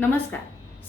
नमस्कार.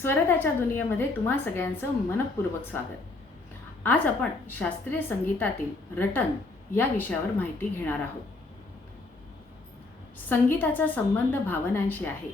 स्वरताच्या दुनियेमध्ये तुम्हा सगळ्यांचं मनपूर्वक स्वागत. आज आपण शास्त्रीय संगीतातील रटन या विषयावर माहिती घेणार आहोत. संगीताचा संबंध भावनांशी आहे.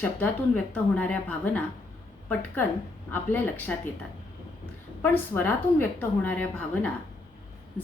शब्दातून व्यक्त होणाऱ्या भावना पटकन आपल्या लक्षात येतात. पण स्वरातून व्यक्त होणाऱ्या भावना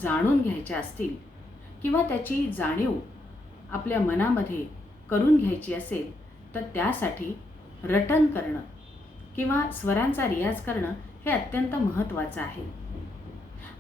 जाणून घ्यायच्या असतील किंवा त्याची जाणीव आपल्या मनामध्ये करून घ्यायची असेल तर त्यासाठी रटन करणं किंवा स्वरांचा रियाज करणं हे अत्यंत महत्त्वाचं आहे.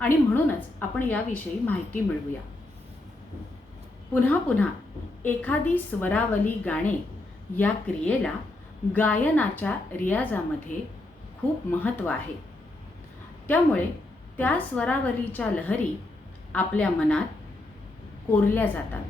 आणि म्हणूनच आपण याविषयी माहिती मिळवूया. पुन्हा पुन्हा एखादी स्वरावली गाणे या क्रियेला गायनाच्या रियाजामध्ये खूप महत्त्व आहे. त्यामुळे त्या स्वरावलीच्या लहरी आपल्या मनात कोरल्या जातात.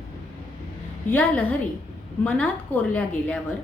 या लहरी मनात कोरल्या गेल्यावर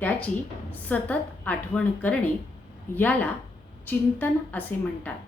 त्याची सतत आठवण करणे याला चिंतन असे म्हणतात.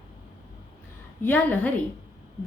या लहरी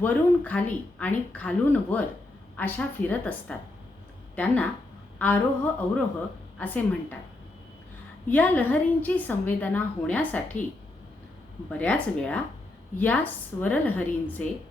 वरून खाली आणि खालून वर अशा फिरत असतात. त्यांना आरोह अवरोह असे म्हणतात. या लहरींची संवेदना होण्यासाठी बऱ्याच वेळा या स्वरलहरींचे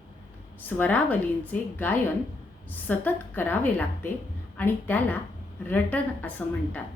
स्वरावलींचे गायन सतत करावे लागते आणि त्याला रटन असं म्हणतात.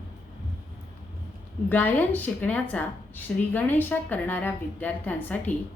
गायन शिकण्याचा श्रीगणेशा करणाऱ्या विद्यार्थ्यांसाठी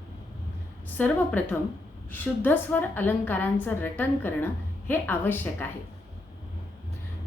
सर्वप्रथम शुद्धस्वर अलंकारांचं रटन करणं हे आवश्यक आहे.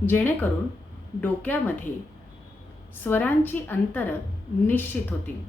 जेणेकरून डोक्यामध्ये स्वरांची अंतर निश्चित होतील.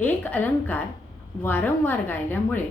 एक अलंकार वारंवार गायल्यामुळे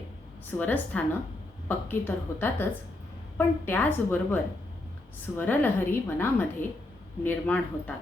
स्वरस्थानं पक्की तर होतातच पण त्याचबरोबर स्वरलहरी मनामध्ये निर्माण होतात.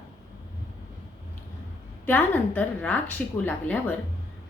त्यानंतर राग शिकू लागल्यावर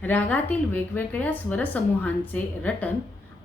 रागातील वेगवेगळ्या स्वरसमूहांचे रटन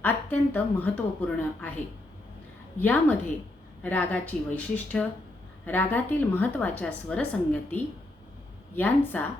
अत्यंत महत्त्वपूर्ण आहे. यामध्ये रागाची वैशिष्ट्य रागातील महत्त्वाच्या स्वरसंगती यांचा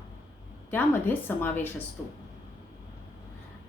त्यामध्ये समावेश असतो.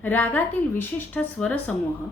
रागातील विशिष्ट स्वरसमूह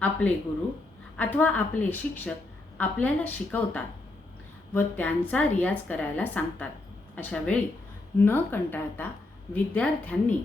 आपले गुरु अथवा आपले शिक्षक आपल्याला शिकवतात व त्यांचा रियाज करायला सांगतात. अशा वेळी न कंटाळता विद्यार्थ्यांनी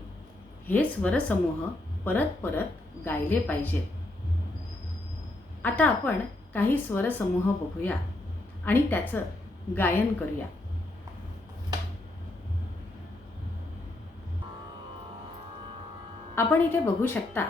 हे स्वरसमूह परत परत गायले पाहिजेत. आता आपण काही स्वरसमूह बघूया आणि त्याचं गायन करूया. आपण इथे बघू शकता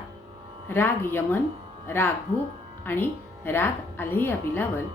राग यमन राग भूप आणि राग आलिया बिलावल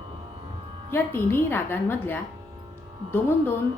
या तिन्ही रागांमधल्या दोन दोन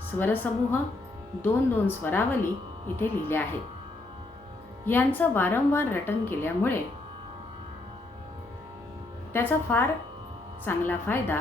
स्वरसमूह दोन दोन स्वरावली इथे लिहिल्या आहेत यांचं वारंवार रटन केल्यामुळे त्याचा फार चांगला फायदा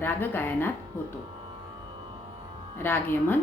राग गायनात होतो. राग यमन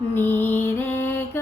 नी रे ग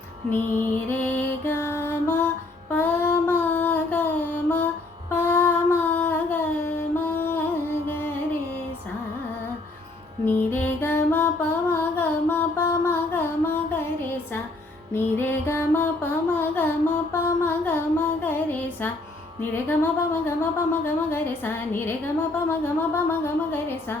सा। नी रे ग म प म ग म प म ग म ग रे सा। नी रे ग म प म ग म प म ग म ग रे सा।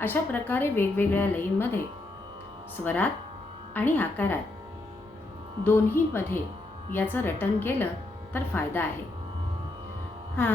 अशा प्रकारे वेगवेगळ्या लयींमध्ये स्वरात आणि आकारात दोन्हीमध्ये याचं रटन केलं तर फायदा आहे. हा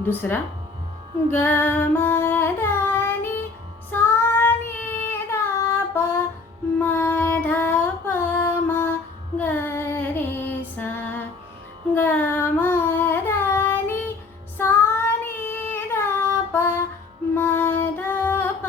दुसरा? गमदानी सानी दाप मधप म गरे सा गमदानी सानी दाप मधप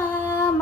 म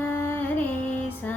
गरे सा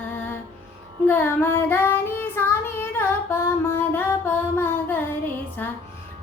गमदानी सानी दप मधप म गरे सा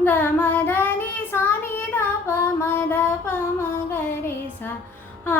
ग म ध नि सा नि ध प म ध प म ग रे सा आ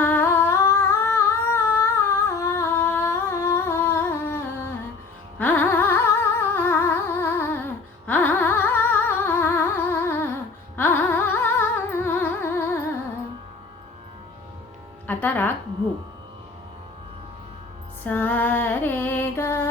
आ आ आ आता राग भू सा रे ग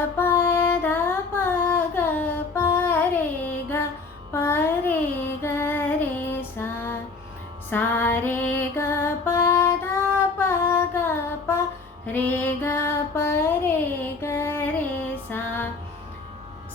रे ग प रे ग रे सा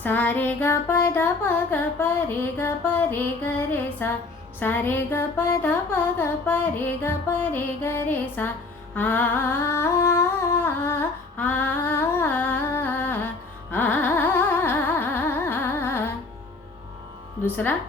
सा रे ग प द प ग प रे ग प रे ग रे सा सा रे ग प द प ग प रे ग प रे ग रे सा आ आ आ दुसरा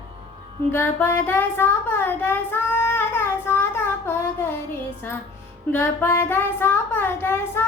ग प द सा प द सा द सा द प ग रे सा ग प द सा प द सा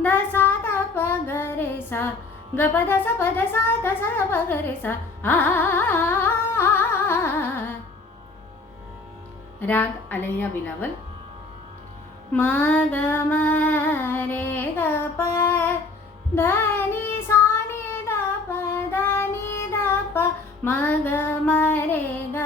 द सा द प ग रे सा ग प द सा प द सा द सा द प ग रे सा राग आले या बिलावर. म ग म रे ग प ध नि सा नि ध प ध नि ध प म ग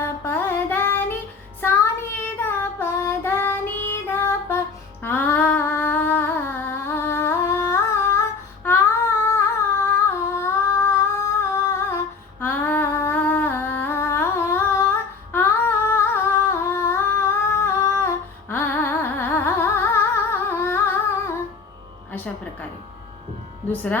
दुसरा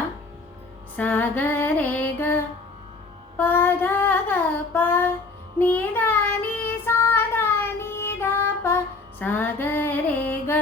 सागरे ग रे ग प ध ग प नि ध नि सा प सागरे ग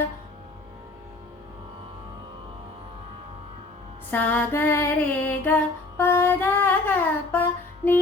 सागरे ग सा ग प ध नि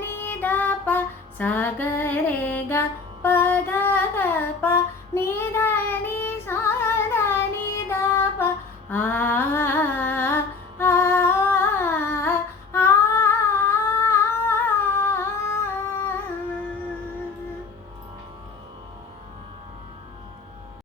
नि प सागर